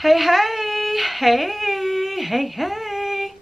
Hey, hey, hey, hey, hey.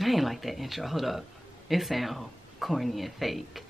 I ain't like that intro. Hold up. It sounds corny and fake.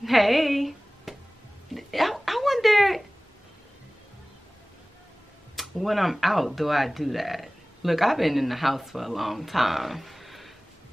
Hey. I, I wonder when I'm out, do I do that? Look, I've been in the house for a long time.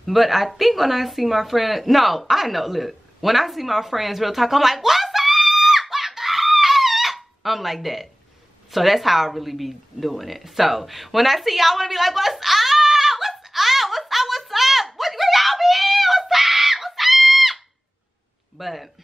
But I think when I see my friends, no, I know, look, when I see my friends real talk, I'm like, what's up? What's up? I'm like that. So that's how I really be doing it. So when I see y'all wanna be like, what's up? What's up? What's up? What's up? What, y'all be? What's up? What's up? But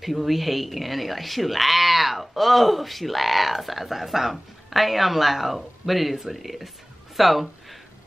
people be hating and they like, she loud. Oh, she loud. So, so, so. I am loud, but it is what it is. So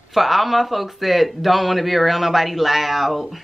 for all my folks that don't want to be around nobody loud,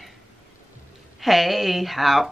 hey, how,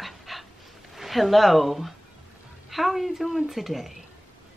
hello, how are you doing today?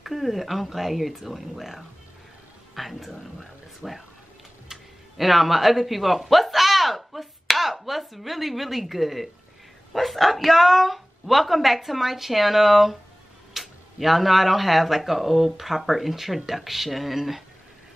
Good, I'm glad you're doing well. I'm doing well as well. And all my other people, what's up? What's up? What's really, really good? What's up, y'all? Welcome back to my channel. Y'all know I don't have like a old proper introduction.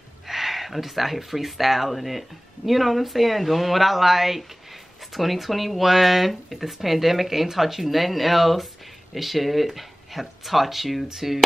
I'm just out here freestyling it. You know what I'm saying? Doing what I like. It's 2021. If this pandemic ain't taught you nothing else, it should have taught you to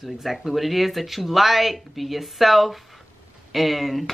do exactly what it is that you like, be yourself, and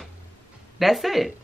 that's it.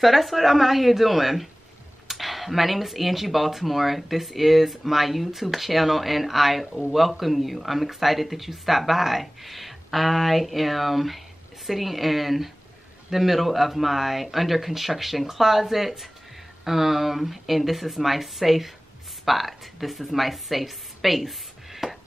So that's what I'm out here doing. My name is Angie Baltimore. This is my YouTube channel and I welcome you. I'm excited that you stopped by. I am sitting in the middle of my under construction closet um, and this is my safe spot. This is my safe space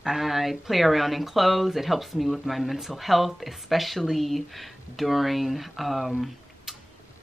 I play around in clothes. It helps me with my mental health, especially during um,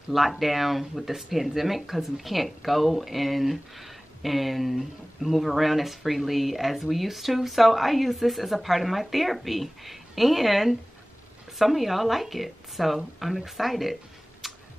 lockdown with this pandemic because we can't go and and move around as freely as we used to. So I use this as a part of my therapy. And some of y'all like it. So I'm excited.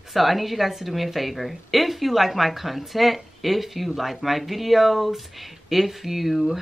So I need you guys to do me a favor. If you like my content, if you like my videos, if you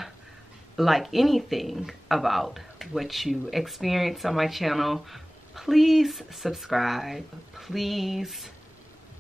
like anything about what you experience on my channel, please subscribe. Please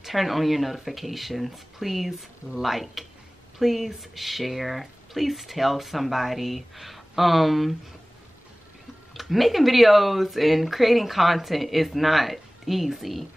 turn on your notifications. Please like. Please share. Please tell somebody. Um, making videos and creating content is not easy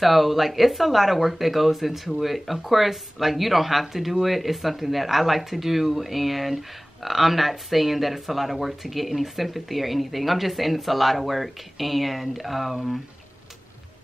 so like it's a lot of work that goes into it of course like you don't have to do it it's something that i like to do and I'm not saying that it's a lot of work to get any sympathy or anything. I'm just saying it's a lot of work and um,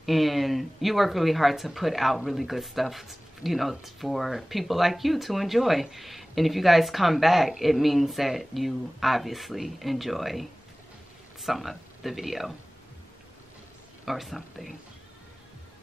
and you work really hard to put out really good stuff, you know, for people like you to enjoy. And if you guys come back, it means that you obviously enjoy some of the video or something.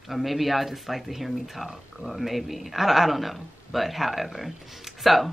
Or maybe y'all just like to hear me talk or maybe, I don't, I don't know. But however, so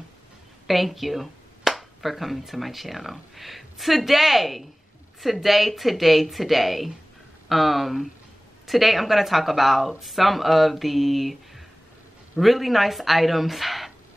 thank you for coming to my channel. Today, today, today, today, um, today I'm gonna talk about some of the really nice items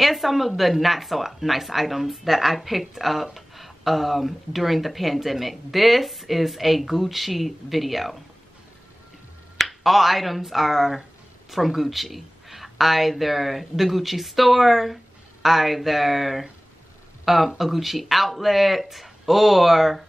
and some of the not so nice items that I picked up um, during the pandemic. This is a Gucci video. All items are from Gucci. Either the Gucci store, either um, a Gucci outlet or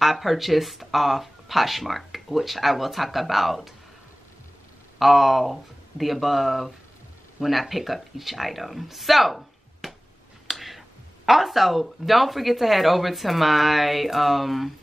I purchased off Poshmark, which I will talk about all the above when I pick up each item. So, also, don't forget to head over to my, um,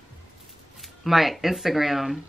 my Instagram.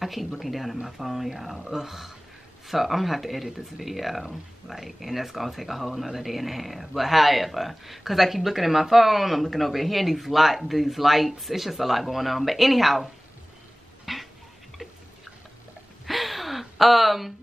I keep looking down at my phone, y'all. So I'm gonna have to edit this video, like, and that's gonna take a whole another day and a half. But however, cause I keep looking at my phone, I'm looking over here, these light, these lights, it's just a lot going on. But anyhow, um,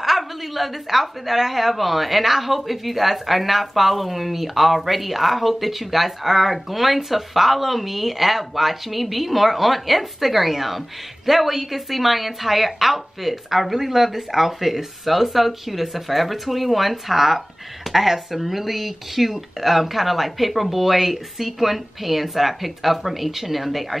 really love this outfit that I have on. And I hope if you guys are not following me already, I hope that you guys are going to follow me at Watch Me Be More on Instagram. That way you can see my entire outfits. I really love this outfit. It's so, so cute. It's a Forever 21 top. I have some really cute um, kind of like paperboy sequin pants that I picked up from H&M. They are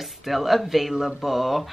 still available.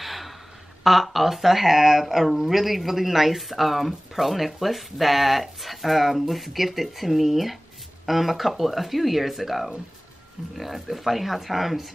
I also have a really, really nice um, pearl necklace that um, was gifted to me um, a couple, a few years ago. Yeah, it's funny how time's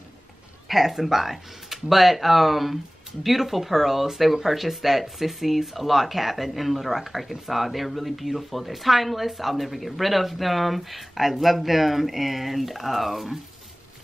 passing by. But um, beautiful pearls. They were purchased at Sissy's Log Cabin in Little Rock, Arkansas. They're really beautiful. They're timeless. I'll never get rid of them. I love them and um,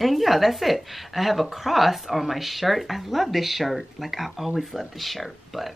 and yeah that's it. I have a cross on my shirt. I love this shirt. Like i always love this shirt but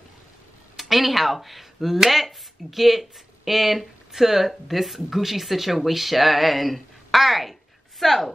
anyhow let's get into this gucci situation. All right so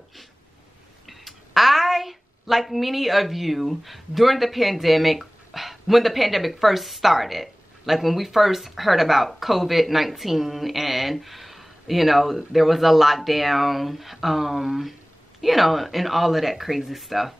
i like many of you during the pandemic when the pandemic first started like when we first heard about covid-19 and you know there was a lockdown um you know, and all of that crazy stuff.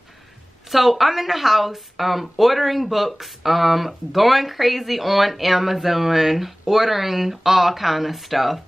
So I'm in the house um, ordering books, um, going crazy on Amazon, ordering all kind of stuff.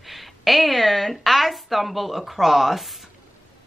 And I stumble across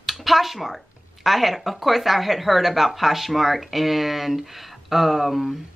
Poshmark. I had, of course, I had heard about Poshmark and, um,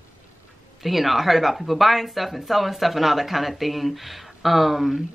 you know, I heard about people buying stuff and selling stuff and all that kind of thing. Um,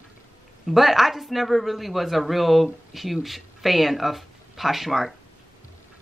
but I just never really was a real huge fan of Poshmark.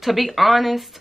To be honest,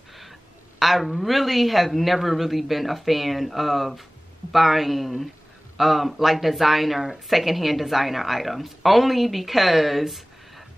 I really have never really been a fan of buying um, like designer, secondhand designer items. Only because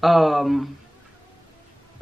um,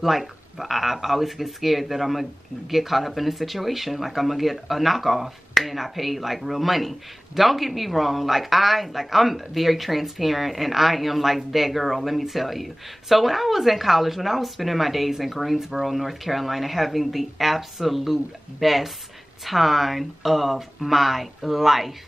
like I always get scared that I'm gonna get caught up in a situation. Like I'm gonna get a knockoff and I paid like real money. Don't get me wrong. Like I, like I'm very transparent and I am like that girl, let me tell you. So when I was in college, when I was spending my days in Greensboro, North Carolina, having the absolute best time of my life.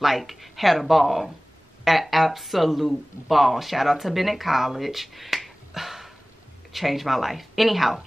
Like had a ball, an absolute ball. Shout out to Bennett College changed my life. Anyhow,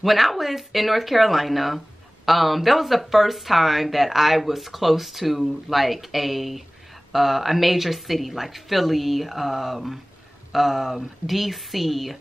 when I was in North Carolina, um, that was the first time that I was close to like a uh, a major city like Philly, um, um, DC,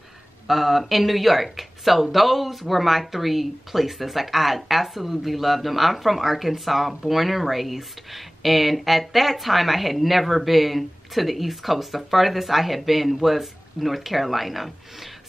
uh, in New York. So those were my three places. Like I absolutely loved them. I'm from Arkansas, born and raised. And at that time I had never been to the East Coast. The furthest I had been was North Carolina.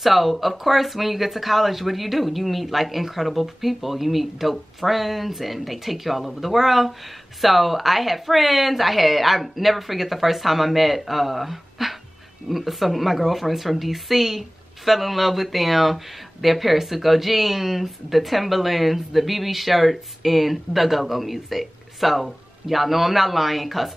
So, of course, when you get to college, what do you do? You meet like incredible people. You meet dope friends and they take you all over the world. So, I had friends. I had, I never forget the first time I met uh, some my girlfriends from DC. Fell in love with them. Their Parasuco jeans, the Timberlands, the BB shirts, and the go-go music. So, Y'all know I'm not lying because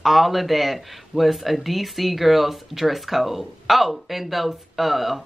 all of that was a DC girls dress code. Oh, and those uh,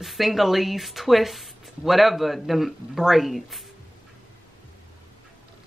Senegalese twists, whatever, them braids.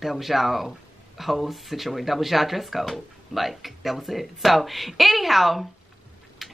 That was y'all whole situation. That was y'all dress code. Like, that was it. So, anyhow,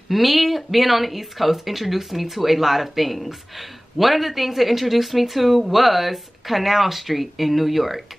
me being on the East Coast introduced me to a lot of things. One of the things it introduced me to was Canal Street in New York.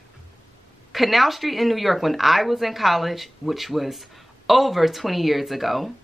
Canal Street in New York when I was in college, which was over 20 years ago,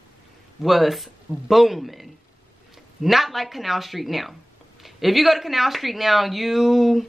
was booming. Not like Canal Street now. If you go to Canal Street now, you,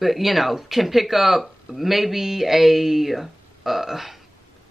you know, can pick up maybe a, uh,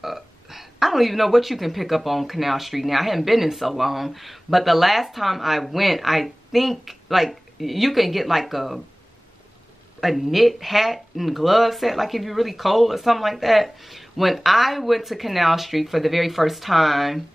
uh, I don't even know what you can pick up on Canal Street now. I haven't been in so long. But the last time I went, I think, like, you can get like a a knit hat and glove set like if you're really cold or something like that when i went to canal street for the very first time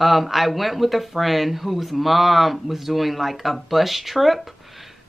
um, i went with a friend whose mom was doing like a bus trip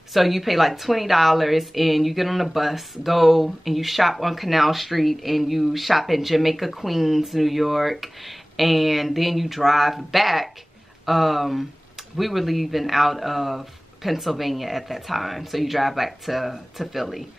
so you pay like $20 and you get on the bus, go and you shop on Canal Street and you shop in Jamaica, Queens, New York. And then you drive back. Um, we were leaving out of Pennsylvania at that time. So you drive back to, to Philly.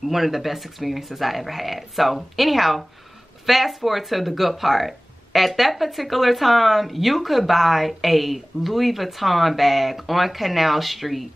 One of the best experiences I ever had. So anyhow, fast forward to the good part at that particular time, you could buy a Louis Vuitton bag on Canal Street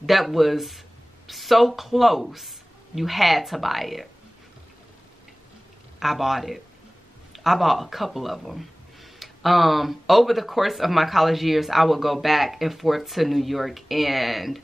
that was so close, you had to buy it. I bought it. I bought a couple of them. Um, over the course of my college years, I would go back and forth to New York and,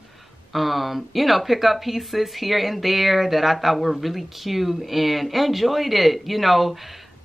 um, you know, pick up pieces here and there that I thought were really cute and enjoyed it. You know,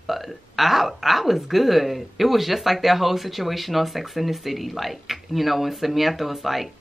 uh, I I was good. It was just like that whole situation on Sex in the City. Like, you know, when Samantha was like,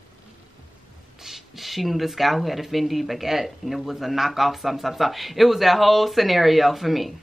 she knew this guy who had a Fendi baguette and it was a knockoff something, something, something. It was that whole scenario for me.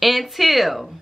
Until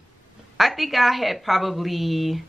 I think I had probably,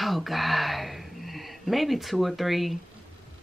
oh God, maybe two or three,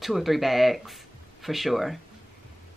two or three bags for sure.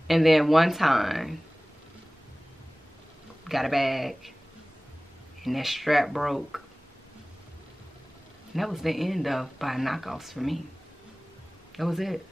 And then one time, got a bag and that strap broke. And that was the end of buying knockoffs for me. That was it.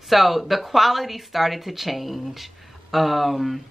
So the quality started to change. Um,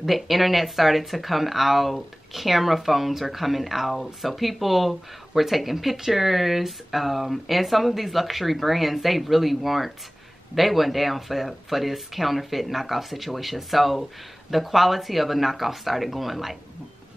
the internet started to come out. Camera phones were coming out. So people were taking pictures. Um, and some of these luxury brands, they really weren't they went down for for this counterfeit knockoff situation so the quality of a knockoff started going like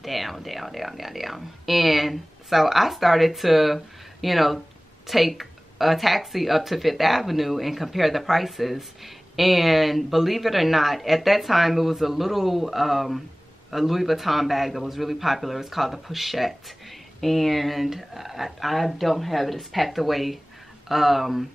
down, down, down, down, down. And so I started to, you know, take a taxi up to Fifth Avenue and compare the prices. And believe it or not, at that time it was a little um, a Louis Vuitton bag that was really popular. It was called the Pochette. And I, I don't have it. It's packed away. Um,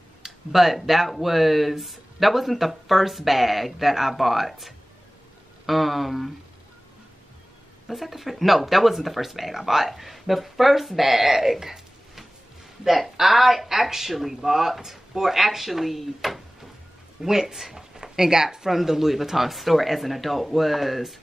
but that was, that wasn't the first bag that I bought. Um, was that the first no that wasn't the first bag i bought. The first bag that i actually bought or actually went and got from the louis vuitton store as an adult was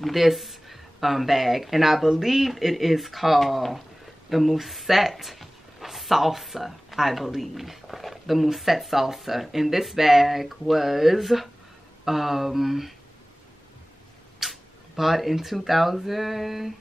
this um, bag. And i believe it is called the musette salsa i believe. The musette salsa. And this bag was um bought in 2000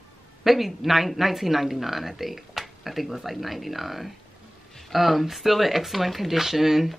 maybe nine, 1999 i think. I think it was like 99 um still in excellent condition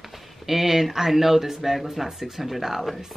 and i know this bag was not 600 dollars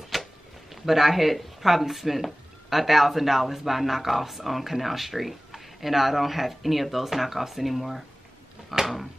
but i had probably spent a thousand dollars buying knockoffs on canal street and i don't have any of those knockoffs anymore. Um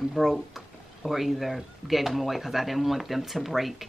broke or either gave them away because i didn't want them to break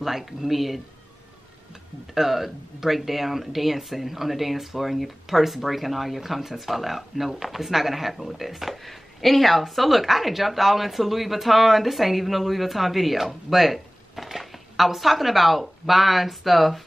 like mid uh, breakdown dancing on the dance floor and your purse breaking all your contents fall out. No, it's not gonna happen with this. Anyhow, so look, I done jumped all into Louis Vuitton. This ain't even a Louis Vuitton video, but I was talking about buying stuff,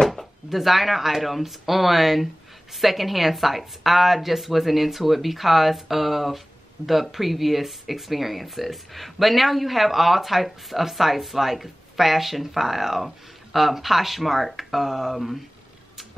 designer items on secondhand sites. I just wasn't into it because of the previous experiences. But now you have all types of sites like Fashionphile, um, Poshmark, um,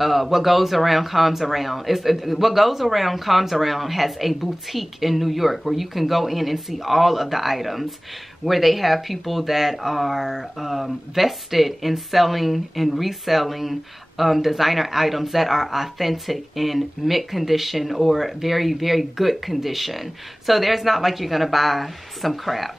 uh, what goes around comes around. It's uh, what goes around comes around has a boutique in New York where you can go in and see all of the items where they have people that are um, vested in selling and reselling um, designer items that are authentic in mint condition or very very good condition. So there's not like you're gonna buy some crap.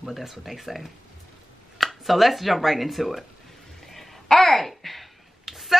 Well, that's what they say. So let's jump right into it. All right, so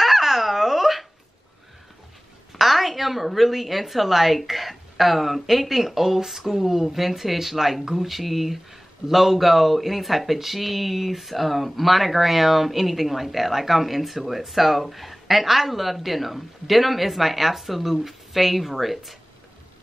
I am really into like um, anything old school, vintage, like Gucci logo, any type of G's, um, monogram, anything like that. Like I'm into it. So, and I love denim. Denim is my absolute favorite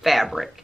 fabric.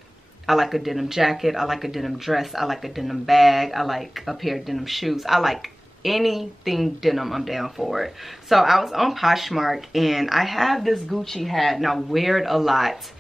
I like a denim jacket. I like a denim dress. I like a denim bag. I like a pair of denim shoes. I like anything denim. I'm down for it. So I was on Poshmark and I have this Gucci hat and I wear it a lot.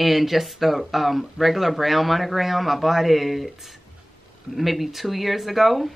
And just the um, regular brown monogram. I bought it maybe two years ago.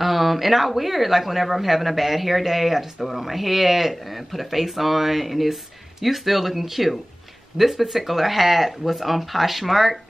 Um, and I wear it like whenever I'm having a bad hair day. I just throw it on my head and put a face on and it's you still looking cute. This particular hat was on Poshmark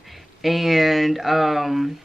and um,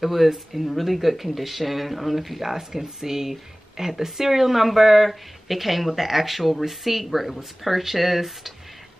it was in really good condition. I don't know if you guys can see. It had the serial number. It came with the actual receipt where it was purchased.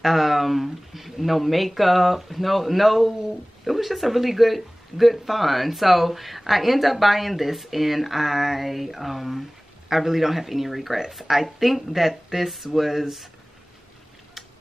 Um, no makeup, no, no, it was just a really good, good find. So I end up buying this and I, um, I really don't have any regrets. I think that this was,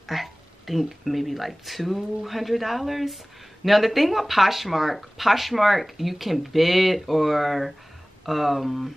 I think maybe like $200. Now the thing with Poshmark, Poshmark you can bid or um,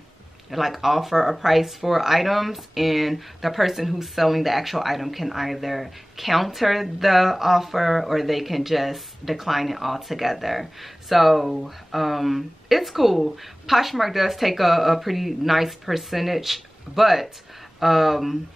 like offer a price for items and the person who's selling the actual item can either counter the offer or they can just decline it altogether. So um, it's cool. Poshmark does take a, a pretty nice percentage but um,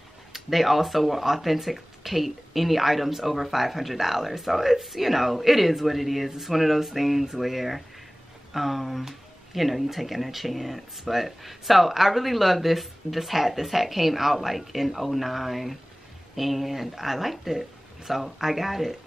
they also will authenticate any items over $500 so it's you know it is what it is. It's one of those things where um, you know you're taking a chance. But so i really love this this hat. This hat came out like in 09 and i liked it. So i got it.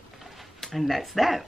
And that's that.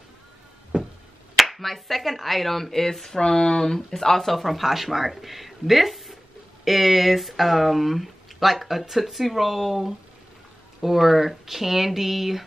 My second item is from it's also from poshmark. This is um like a tootsie roll or candy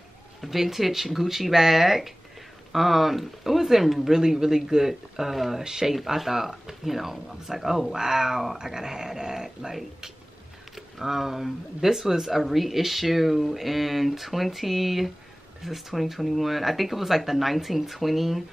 vintage gucci bag. Um it was in really really good uh shape i thought you know. I was like oh wow i gotta have that like um this was a reissue in 20 this is 2021 i think it was like the 1920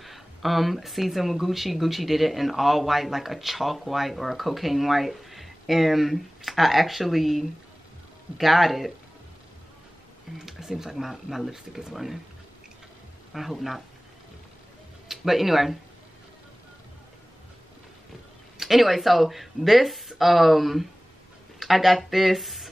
um season with gucci. Gucci did it in all white like a chalk white or a cocaine white. And i actually got it it seems like my my lipstick is running. I hope not. But anyway. Anyway so this um i got this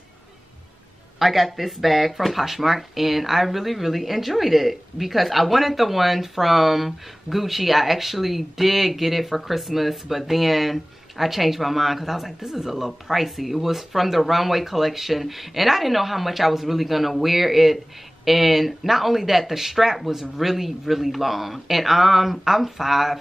i got this bag from poshmark and i really really enjoyed it because i wanted the one from gucci i actually did get it for christmas but then I changed my mind because I was like, this is a little pricey. It was from the runway collection and I didn't know how much I was really gonna wear it and not only that the strap was really really long and i'm i'm five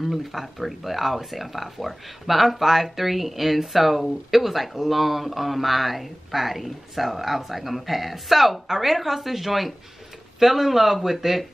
i'm really five three but i always say i'm five four. But i'm five three and so it was like long on my body. So i was like i'm gonna pass. So i ran across this joint fell in love with it.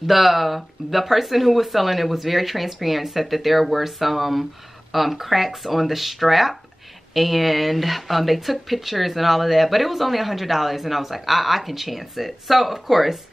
The the person who was selling it was very transparent said that there were some um, cracks on the strap and um, they took pictures and all of that but it was only a hundred dollars and I was like I, I can chance it. So of course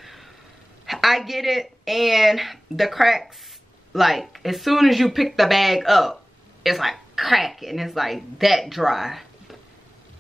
I get it and the cracks like as soon as you pick the bag up it's like cracking. It's like that dry.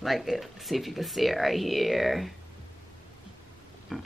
Like see if you can see it right here.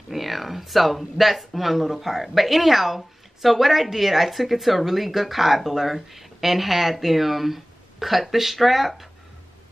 Yeah. So that's one little part. But anyhow so what I did I took it to a really good cobbler and had them cut the strap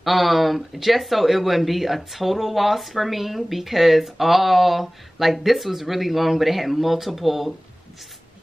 um just so it wouldn't be a total loss for me because all like this was really long but it had multiple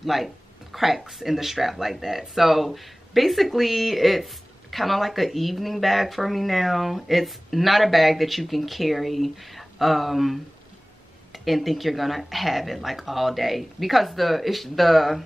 like cracks in the strap like that. So basically it's kind of like an evening bag for me now. It's not a bag that you can carry um and think you're gonna have it like all day. Because the the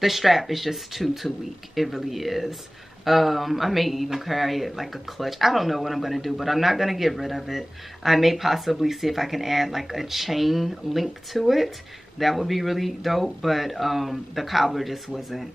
the strap is just too too weak. It really is um i may even carry it like a clutch. I don't know what i'm gonna do but i'm not gonna get rid of it. I may possibly see if i can add like a chain link to it. That would be really dope but um the cobbler just wasn't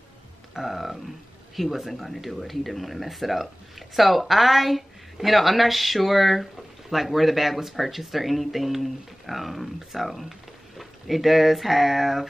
um he wasn't gonna do it. He didn't want to mess it up. So i you know i'm not sure like where the bag was purchased or anything. Um so it does have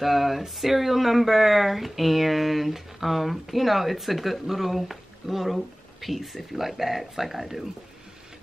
the serial number and um, you know it's a good little little piece if you like bags like I do.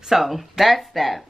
So that's that.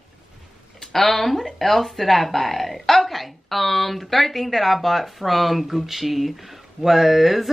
Um what else did I buy? Okay um the third thing that I bought from Gucci was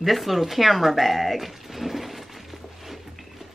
this little camera bag.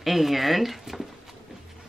And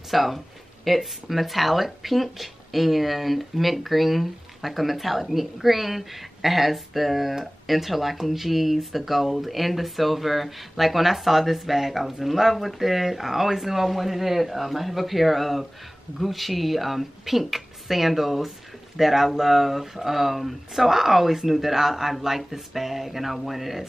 so it's metallic pink and mint green like a metallic mint green. It has the interlocking G's, the gold, and the silver. Like when I saw this bag, I was in love with it. I always knew I wanted it. Um, I have a pair of Gucci um, pink sandals that I love. Um, so I always knew that I, I liked this bag and I wanted it.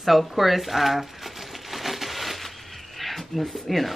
So of course I was, you know,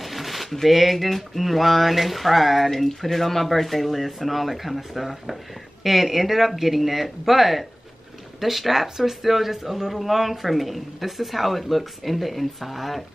begged and whined and cried and put it on my birthday list and all that kind of stuff. And ended up getting it. But the straps were still just a little long for me. This is how it looks in the inside.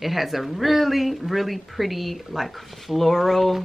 It has a really, really pretty like floral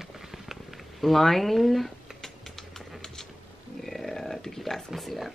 lining. Yeah, I think you guys can see that.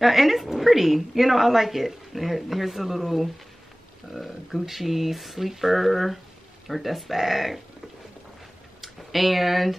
Uh, and it's pretty, you know, I like it. Here's a little uh, Gucci sleeper or dust bag. And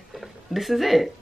this is it.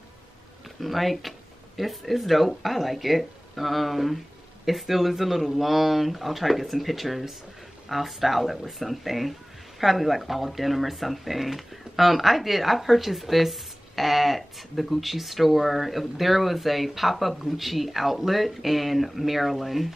Like, it's, it's dope. I like it. Um, it still is a little long. I'll try to get some pictures. I'll style it with something. Probably like all denim or something. Um, I did, I purchased this at the Gucci store. There was a pop-up Gucci outlet in Maryland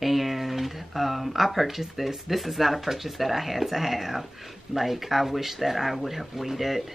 and um, I purchased this. This is not a purchase that I had to have. Like I wish that I would have waited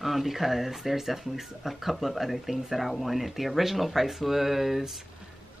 um, because there's definitely a couple of other things that I wanted. The original price was,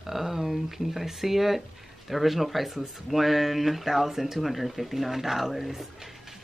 um, can you guys see it? The original price was $1,259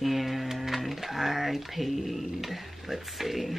and I paid, let's see,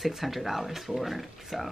$600 for it. So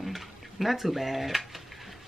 not too bad.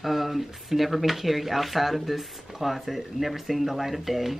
Um, it's never been carried outside of this closet, never seen the light of day.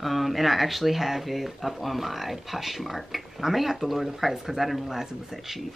Um, and I actually have it up on my Poshmark. I may have to lower the price because I didn't realize it was that cheap.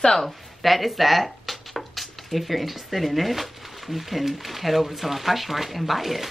So that is that. If you're interested in it, you can head over to my Poshmark and buy it.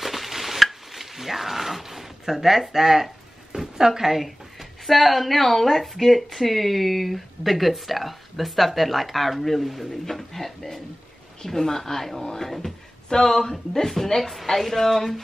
Yeah. So that's that. It's okay. So now let's get to the good stuff. The stuff that like I really, really have been keeping my eye on. So this next item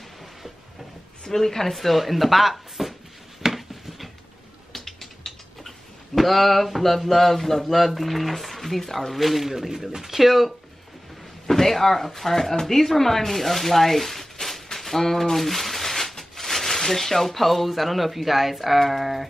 really kind of still in the box. Love, love, love, love, love these. These are really, really, really cute. They are a part of, these remind me of like, um, the show Pose. I don't know if you guys are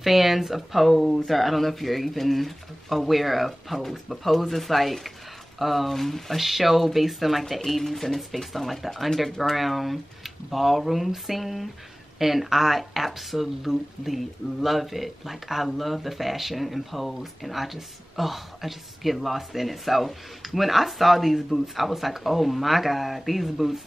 fans of Pose or I don't know if you're even aware of Pose, but Pose is like um, a show based in like the 80s and it's based on like the underground ballroom scene and I absolutely love it. Like I love the fashion and pose and I just, oh, I just get lost in it. So when I saw these boots, I was like, oh my God, these boots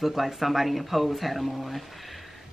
look like somebody in pose had them on.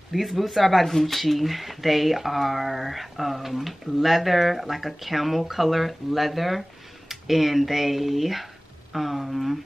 These boots are by Gucci. They are um, leather, like a camel color leather. And they um,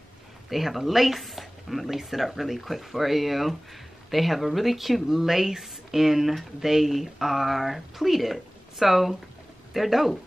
they have a lace. I'm gonna lace it up really quick for you. They have a really cute lace and they are pleated. So they're dope.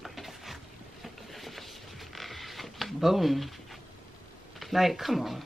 Boom. Like, come on.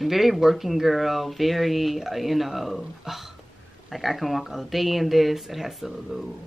Very working girl, very, uh, you know, ugh, like I can walk all day in this. It has a little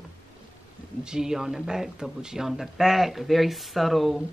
G on the back, double G on the back, very subtle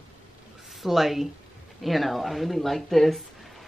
slay you know i really like this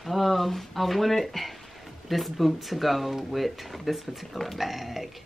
um i wanted this boot to go with this particular bag.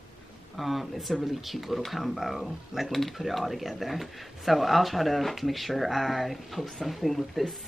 Um it's a really cute little combo like when you put it all together. So i'll try to make sure i post something with this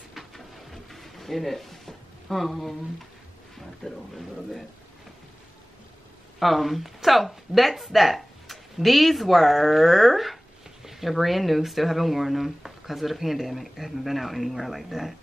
in it. Um that over a little bit. Um so that's that. These were they're brand new still haven't worn them because of the pandemic. I haven't been out anywhere like that.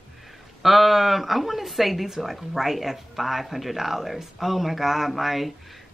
Um, I want to say these were like right at $500. Oh my God, my,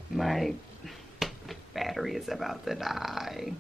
my battery is about to die.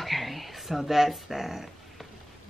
Okay, so that's that.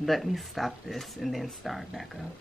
Let me stop this and then start back up.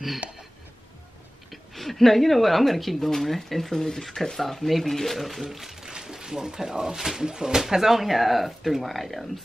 no, you know what? I'm gonna keep going until it just cuts off. Maybe it, it won't cut off until because I only have three more items.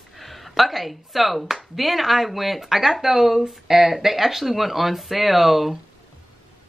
Okay, so then I went. I got those at. They actually went on sale.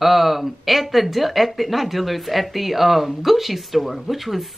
Um, at the at the not Dillard's at the um Gucci store, which was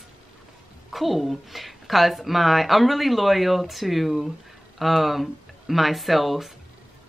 cool because my I'm really loyal to um my sales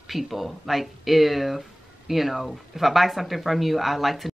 people. Like if you know, if I buy something from you, I like to